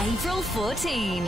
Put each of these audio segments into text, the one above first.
April 14.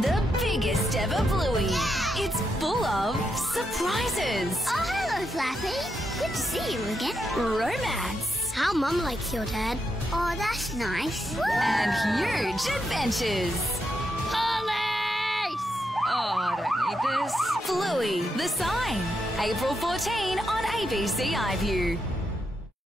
The biggest ever Bluey. It's full of surprises, Oh, hello, Flappy. Good to see you again. romance, How Mum likes your dad. Oh, that's nice. and huge adventures. Police! Oh, I don't need this. Bluey, the sign. April 14 on ABC iView.